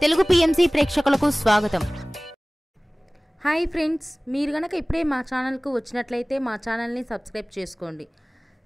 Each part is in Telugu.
తెలుగు పిఎంసి ప్రేక్షకులకు స్వాగతం. హాయ్ ఫ్రెండ్స్ మీరు గనక ఇప్పుడే మా ఛానల్కు వచ్చినట్లయితే మా ఛానల్ని సబ్స్క్రైబ్ చేసుకోండి.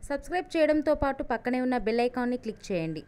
సబ్స్క్రైబ్ చేయడంతో పాటు పక్కనే ఉన్న బెల్ ఐకాన్ని క్లిక్ చేయండి.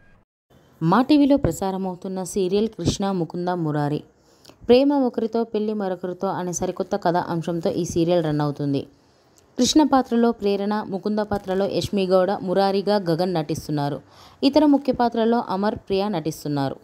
మా టీవీలో ప్రసారమవుతున్న సీరియల్ కృష్ణ ముకుంద మురారి. ప్రేమ ఒకరితో పెళ్ళి మరొకరితో అనే సరికొత్త కథ అంశంతో ఈ సీరియల్ రన్ అవుతుంది. కృష్ణ పాత్రలో ప్రేరణ ముకుంద పాత్రలో యష్మి గౌడ మురారిగా గగన్ నటిస్తున్నారు. ఇతర ముఖ్య పాత్రల్లో అమర్ ప్రియ నటిస్తున్నారు.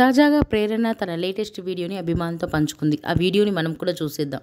తాజాగా ప్రేరణ తన లేటెస్ట్ వీడియోని అభిమానులతో పంచుకుంది. ఆ వీడియోని మనం కూడా చూసేద్దాం.